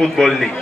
Football League.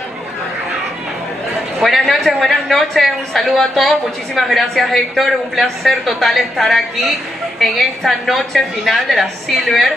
Buenas noches, buenas noches, un saludo a todos, muchísimas gracias Héctor, un placer total estar aquí en esta noche final de la Silver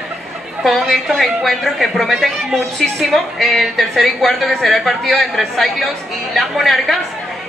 con estos encuentros que prometen muchísimo, el tercer y cuarto que será el partido entre Cyclones y las Monarcas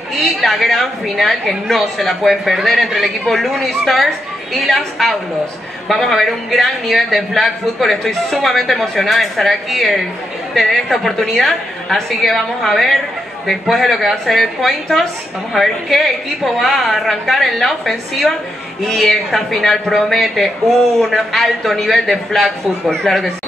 y la gran final que no se la pueden perder entre el equipo Looney Stars y las Outlaws. Vamos a ver un gran nivel de flag football, estoy sumamente emocionada de estar aquí, de tener esta oportunidad, así que vamos a ver después de lo que va a ser el coin toss, vamos a ver qué equipo va a arrancar en la ofensiva y esta final promete un alto nivel de flag football, claro que sí.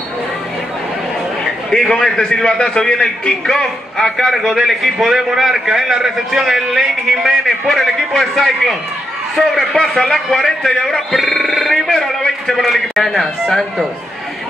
Y con este silbatazo viene el kickoff a cargo del equipo de Monarca. En la recepción el Lane Jiménez por el equipo de Cyclone. Sobrepasa la 40 y ahora primero a la 20 para el equipo. Diana Santos,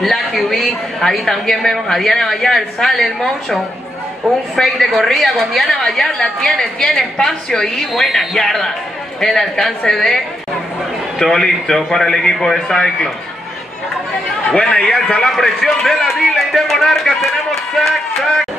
la QB, ahí también vemos a Diana Vallar, sale el motion, un fake de corrida con Diana Vallar, la tiene, tiene espacio y buenas yardas. El alcance de... Todo listo para el equipo de Cyclone. Buena y alta la presión de la D-Line de Monarcas. Tenemos sack, sack.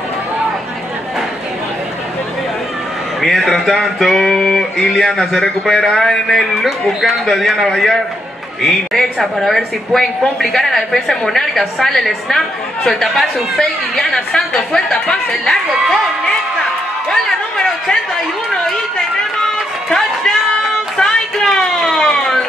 Mientras tanto, Iliana se recupera en el look buscando a Diana Vallar. Y derecha para ver si pueden complicar a la defensa de Monarcas. Sale el snap, suelta pase, un fake, Iliana Santos, suelta pase, largo, conecta. Con la número 81 y tenemos touchdown Cyclones.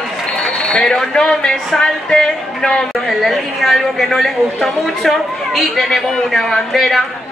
Pero no me salte, no, en la línea algo que no les gustó mucho y tenemos una bandera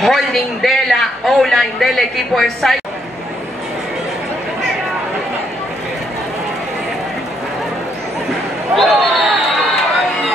holding de la O-line del equipo de Cyclones.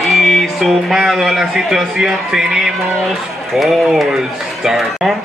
Y sumado a la situación tenemos All Star.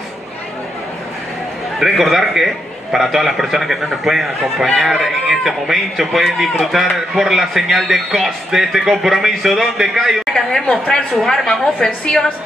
Recordar que para todas las personas que no nos pueden acompañar en este momento pueden disfrutar por la señal de COS de este compromiso donde cae un... de mostrar sus armas ofensivas.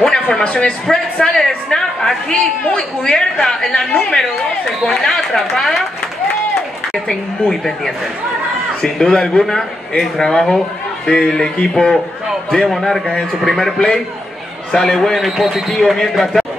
Una formación spread, sale de snap aquí muy cubierta en la número 12 con la atrapada. Estén muy pendientes. Sin duda alguna, el trabajo del equipo de Monarcas en su primer play sale bueno y positivo mientras tanto.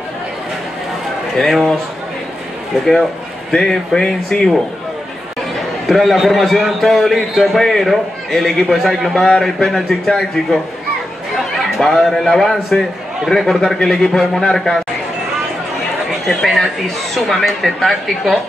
Tenemos bloqueo defensivo. Tras la formación todo listo, pero el equipo de Cyclone va a dar el penalti táctico. Va a dar el avance recordar que el equipo de Monarcas Este penalti sumamente táctico.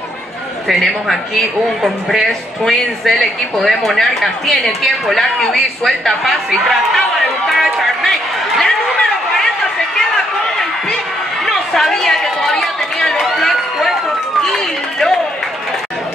Tenemos aquí un compress twins del equipo de Monarcas. Tiene tiempo la QB, suelta pase y trataba de buscar a Charmaine. La número 40 se queda con el pick. No sabía que todavía tenía los flags puestos y lo...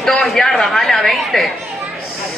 Dos yardas a la 20.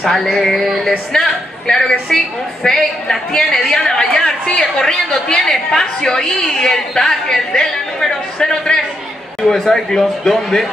Sale el snap, claro que sí, un fake, la tiene Diana Vallar, sigue corriendo, tiene espacio y el tackle de la número 03. de Cyclones donde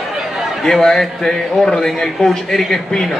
lleva este orden el coach Eric Espino.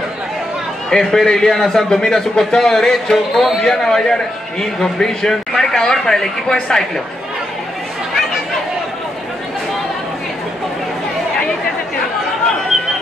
Espera Iliana Santos, mira su costado derecho con Diana Vallar, incompletion. Marcador para el equipo de Cyclo.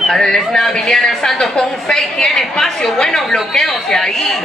Al snap, Iliana Santos con un fake, tiene espacio, buenos bloqueos y ahí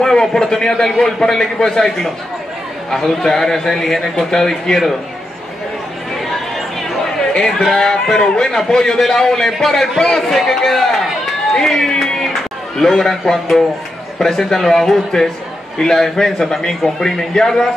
Nueva oportunidad del gol para el equipo de Cyclones. Ajusta Araceli en el costado izquierdo. Entra, pero buen apoyo de la OLE para el pase que queda. Y logran cuando presentan los ajustes y la defensa también comprimen yardas,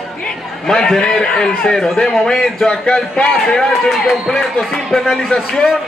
mantener el cero. De momento acá el pase alto incompleto sin penalización.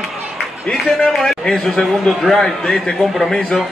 Y tenemos el- en su segundo drive de este compromiso.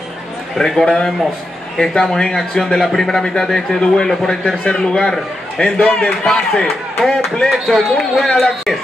Recordemos que estamos en acción de la primera mitad de este duelo por el tercer lugar, en donde el pase completo, muy buena la es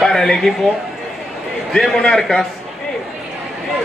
para el equipo de Monarcas.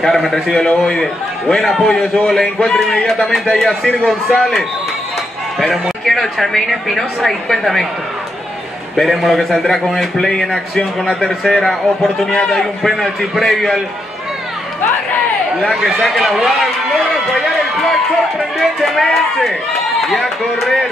Carmen recibe el ovoide. Buen apoyo de su le encuentra inmediatamente a Yacir González. Pero mu- Izquierdo, Charmaine Espinosa y cuéntame esto. veremos lo que saldrá con el play en acción con la tercera oportunidad. Hay un penalti previo al la que saque la jugada y flag sorprendentemente. Y a correr.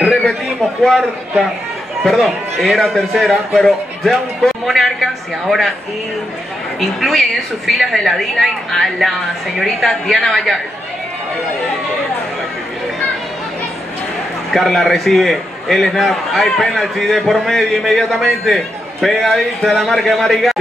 Repetimos, cuarta, perdón, era tercera, pero ya un Monarcas y ahora in- incluyen en sus filas de la D-Line a la señorita Diana Vallar. Carla recibe el snap. Hay penalty de por medio inmediatamente. Pegadita la marca de Marigal.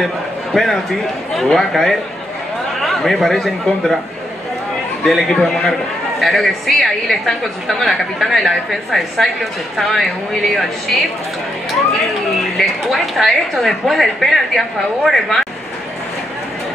Penalty. Va a caer. Me parece en contra del equipo de Monarca. Claro que sí, ahí le están consultando a la capitana de la defensa de Cyclones, estaba en un illegal shift y les cuesta esto después del penalti a favor, hermano.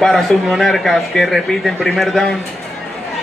Para sus monarcas que repiten primer down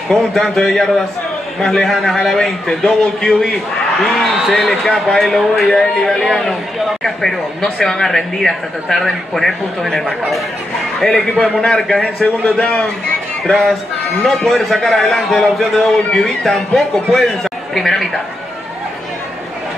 con un tanto de yardas más lejanas a la 20, double QB y se le escapa el Oboy a Eli Galeano. Pero no se van a rendir hasta tratar de poner puntos en el marcador. El equipo de Monarcas en segundo down tras no poder sacar adelante la opción de double QB, tampoco pueden sacar. Primera mitad.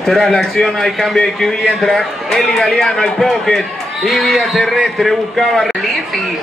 Tras la acción hay cambio de QB, entra Eli Galeano al pocket y vía terrestre buscaba relief y,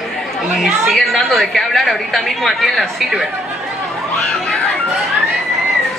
y siguen dando de qué hablar ahorita mismo aquí en la Silver.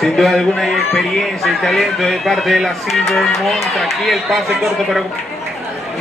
Sin duda alguna hay experiencia y talento de parte de la Silver Monta. Aquí el pase corto, pero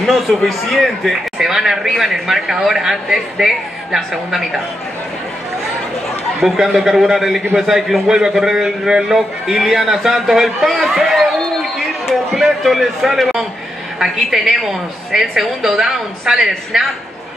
no suficiente. Se van arriba en el marcador antes de la segunda mitad. Buscando carburar el equipo de Cyclone, vuelve a correr el reloj. Iliana Santos, el pase, uy, incompleto, le sale. Aquí tenemos el segundo down, sale el snap.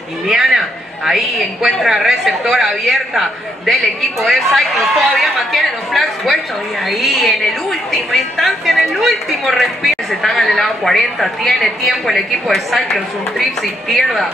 Iliana ahí encuentra receptora abierta del equipo de Cyclone. Todavía mantiene los flags puestos y ahí en el último instante, en el último respiro. Se están al lado 40, tiene tiempo el equipo de Cyclone, un trips izquierda.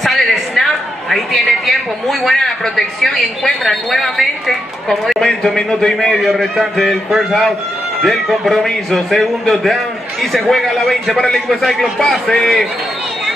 Sale el snap, ahí tiene tiempo, muy buena la protección y encuentra nuevamente como momento, minuto y medio restante del first out del compromiso, segundo down y se juega a la 20 para el equipo de pase.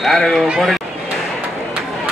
Largo por el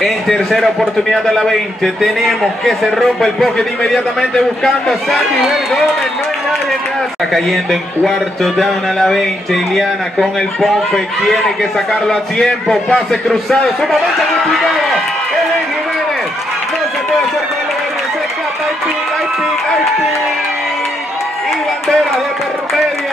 en tercera oportunidad a la 20 tenemos que se rompa el pocket inmediatamente buscando a Sandy Gómez. No hay nadie atrás está cayendo en cuarto down a la 20 Iliana con el pompe tiene que sacarlo a tiempo. Pase cruzado sumamente complicado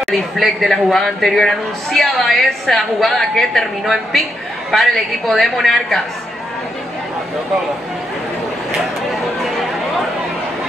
Reflect de la jugada anterior anunciaba esa jugada que terminó en pick para el equipo de Monarcas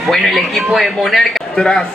bueno, el equipo de Monarca. Tras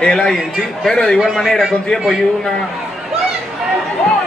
el ING, pero de igual manera con tiempo y una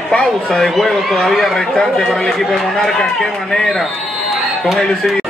pausa de juego todavía restante para el equipo de Monarcas. Qué manera con el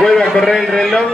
Vuelve a correr el reloj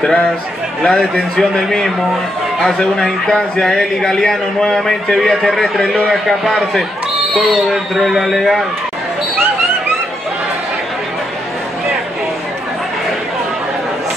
tras la detención del mismo. Hace unas instancias, Eli Galeano nuevamente vía terrestre logra escaparse. Todo dentro de la legal.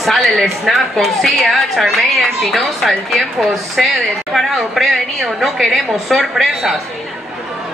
Sale el snap, consigue a Charmaine Espinosa, el tiempo cede, parado, prevenido, no queremos sorpresas.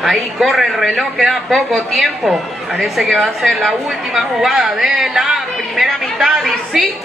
Ahí corre el reloj, queda poco tiempo. Parece que va a ser la última jugada de la primera mitad y sí,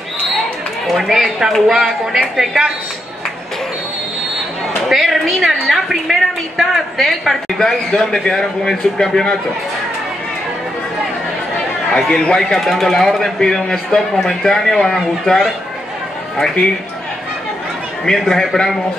con esta jugada, con este catch, termina la primera mitad del partido. ¿Dónde quedaron con el subcampeonato? Aquí el Whitecap dando la orden, pide un stop momentáneo, van a ajustar aquí mientras esperamos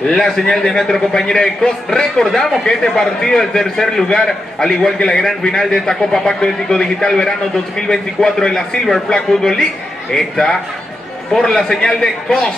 la señal de nuestro compañero de COS. Recordamos que este partido el tercer lugar, al igual que la gran final de esta Copa Pacto Ético Digital Verano 2024 en la Silver Flag Football League, está por la señal de COS,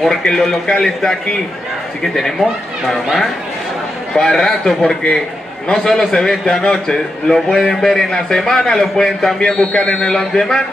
porque lo local está aquí. Así que tenemos nada más para rato, porque no solo se ve esta noche, lo pueden ver en la semana, lo pueden también buscar en el on demand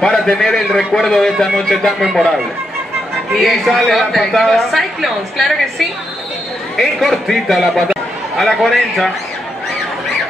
para tener el recuerdo de esta noche tan memorable. Y, sale la patada. Cyclones, claro que sí. En cortita la patada a la 40.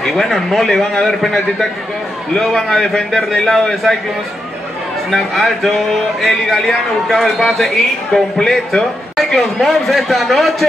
Y bueno, no le van a dar penalti táctico, lo van a defender del lado de Cyclones. Alto, Eli Galeano buscaba el pase incompleto. Cyclones Mons esta noche.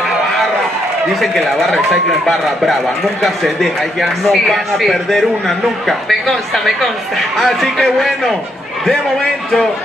La barra. Dicen que la barra de Cyclone es barra brava, nunca se deja, ya no van a perder una, nunca. Me consta, me consta. Así que bueno, de momento,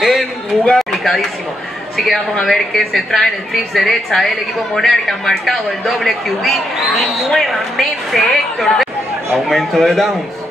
en lugar... Complicadísimo. Así que vamos a ver qué se trae en el trips derecha. El equipo Monarca marcado el doble QB. Y nuevamente Héctor. Aumento de downs.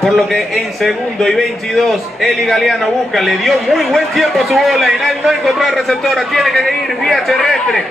Por lo que en segundo y 22, Eli Galeano busca, le dio muy buen tiempo a su bola y no encontró receptora, tiene que ir vía terrestre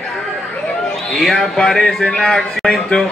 y aparece en la acción.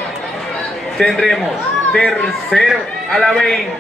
Tendremos tercero a la 20.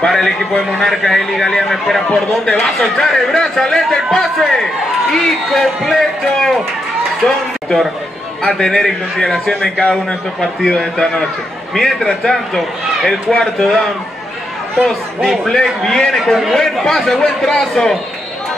para el equipo de Monarcas. Eli Galeano espera por dónde va a soltar el brazo, aleta el pase y completo. Son a tener en consideración en cada uno de estos partidos de esta noche. Mientras tanto, el cuarto down post deflect viene con buen pase, buen trazo,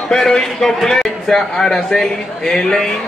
pero incompleto. Araceli, Elaine,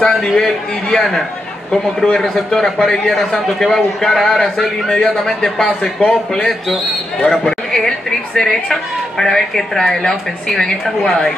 Sandivel y Diana como cruz de receptora para Iliana Santos que va a buscar a Araceli inmediatamente pase completo. Ahora por es el trips derecha para ver qué trae la ofensiva en esta jugada.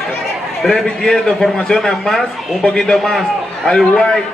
Repitiendo formación a más, un poquito más al white.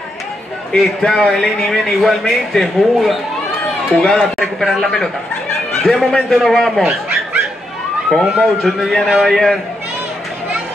Estaba Eleni Mena igualmente, jugada, jugada para recuperar la pelota. De momento nos vamos con un motion de Diana Bayar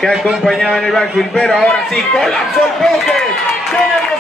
que acompañaba en el backfield, pero ahora sí colapsó el pocket. Tenemos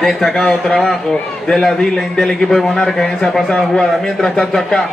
de Destacado trabajo de la D-Lane del equipo de Monarca en esa pasada jugada. Mientras tanto acá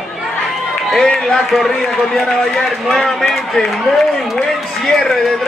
en la corrida con Diana Bayar nuevamente muy buen cierre de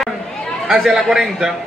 hacia la 40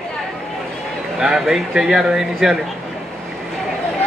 las 20 yardas iniciales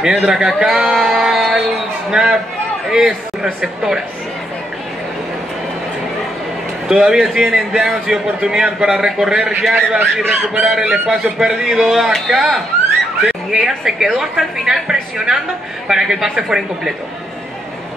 mientras que acá el snap es receptoras Todavía tienen downs y oportunidad para recorrer yardas y recuperar el espacio perdido acá. Y ella se quedó hasta el final presionando para que el pase fuera incompleto.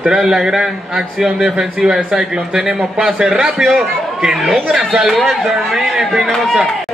Tras la gran acción defensiva de Cyclone, tenemos pase rápido que logra salvar Jermaine Espinosa.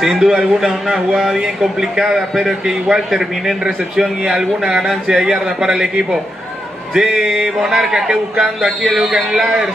Sin duda alguna una jugada bien complicada, pero que igual terminó en recepción y alguna ganancia de yardas para el equipo de Monarca que buscando aquí el Lucan Ladder.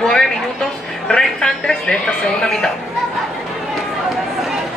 Nueve minutos restantes de esta segunda mitad.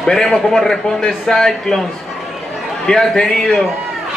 Veremos cómo responde Cyclones, que ha tenido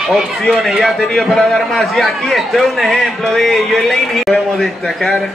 opciones, y ha tenido para dar más. Y aquí está un ejemplo de ello. Elaine podemos destacar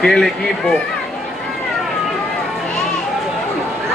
que el equipo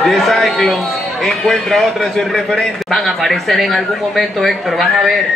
de Cyclones encuentra otra de sus referentes. Van a aparecer en algún momento, Héctor, vas a ver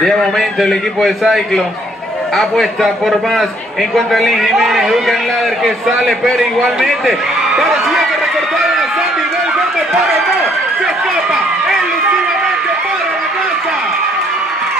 de momento el equipo de Cyclone apuesta por más. Encuentra a Lynn Jiménez, Dugan Ladder que sale, pero igualmente parecía que recortaron a Sandy Bell, Gómez, pero no, se escapa elusivamente para la casa.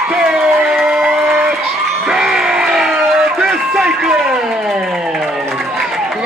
¡Touchdown de Cyclone!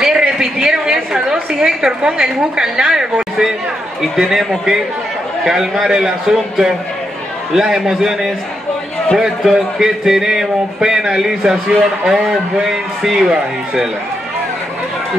Le repitieron esa dosis, Héctor, con el Dugan Ladder. Y tenemos que calmar el asunto, las emociones puesto que tenemos penalización ofensiva, Gisela.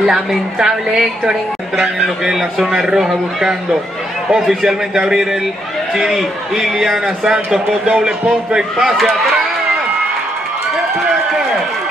Lamentable Héctor. Entran en lo que es la zona roja buscando oficialmente abrir el TD. Iliana Santos con doble pump pase atrás.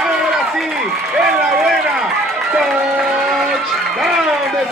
Ahora sí, en la buena. Touchdown de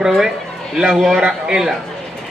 Cyclone. La jugadora Ela.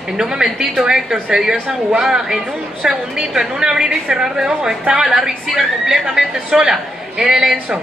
En un momentito, Héctor, se dio esa jugada. En un segundito, en un abrir y cerrar de ojos, estaba la receiver completamente sola en el Enzo.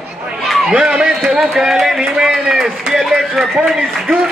Nuevamente busca a Elen Jiménez y el extra point is good.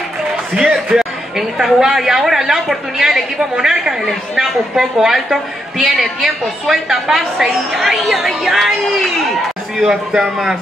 Siete. En esta jugada y ahora la oportunidad del equipo Monarcas, el snap un poco alto, tiene tiempo, suelta, pase y ¡ay, ay, ay! Ha sido hasta más.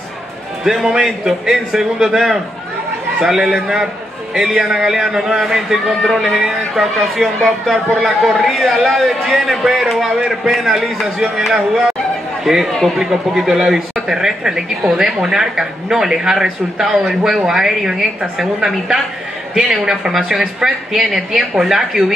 De momento, en segundo down, sale el snap Eliana Galeano nuevamente en controles en esta ocasión va a optar por la corrida, la detiene, pero va a haber penalización en la jugada que complica un poquito la visión. Terrestre, el equipo de Monarcas no les ha resultado el juego aéreo en esta segunda mitad. Tiene una formación spread, tiene tiempo la QB,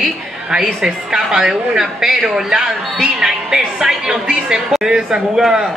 ahí se escapa de una, pero la D-line de Cyclones dice... Esa jugada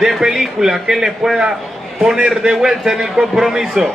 de película que les pueda poner de vuelta en el compromiso.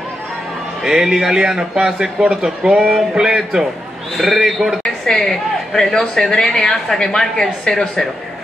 Eli Galeano, pase corto, completo. Recorte. Ese reloj se drene hasta que marque el 0-0.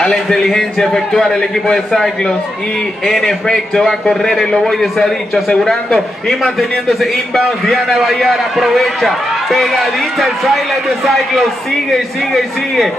A la inteligencia efectuar el equipo de Cyclones y en efecto va a correr el Loboide se ha dicho asegurando y manteniéndose inbound. Diana Bayar aprovecha pegadita el silent de Cyclones. Sigue y sigue y sigue.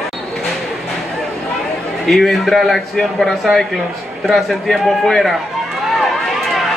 Y vendrá la acción para Cyclones. Tras el tiempo fuera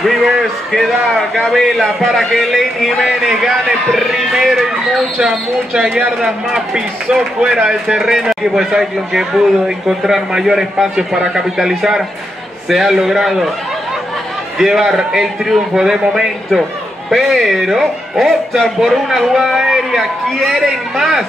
Rivers que da Gabela para que Lane Jiménez gane primero y muchas, muchas yardas más. Pisó fuera del terreno. El equipo de Cyclone que pudo encontrar mayor espacio para capitalizar. Se ha logrado llevar el triunfo de momento. Pero optan por una jugada aérea. Quieren más.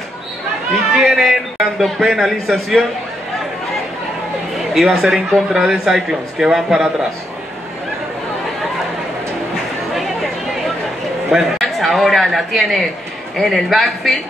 Y tienen dando penalización Y va a ser en contra de Cyclones, que van para atrás. Bueno. Ahora la tiene en el backfield.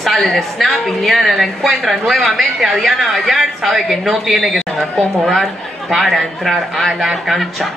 Sale el snap, Iliana la encuentra nuevamente a Diana Bayar. Sabe que no tiene que acomodar para entrar a la cancha.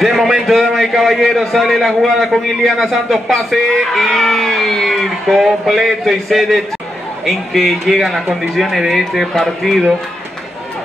De momento, damas y caballeros, sale la jugada con Iliana Santos, pase y completo y se detiene en que llegan las condiciones de este partido.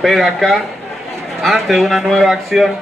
Pero acá, antes de una nueva acción,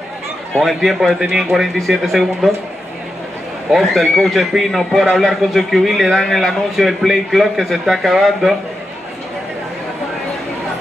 con el tiempo detenido en 47 segundos, opta el coach Espino por hablar con su QB, le dan el anuncio del play clock que se está acabando.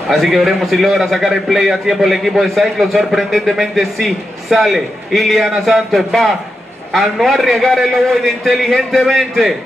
Así que veremos si logra sacar el play a tiempo el equipo de Cyclone. Sorprendentemente sí, sale. Iliana Santos va al no arriesgar el ovoide inteligentemente.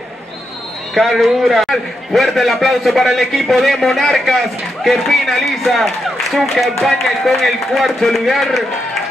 Carura. Fuerte el aplauso para el equipo de Monarcas que finaliza su campaña con el cuarto lugar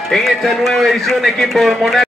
en esta nueva edición equipo de Monarcas.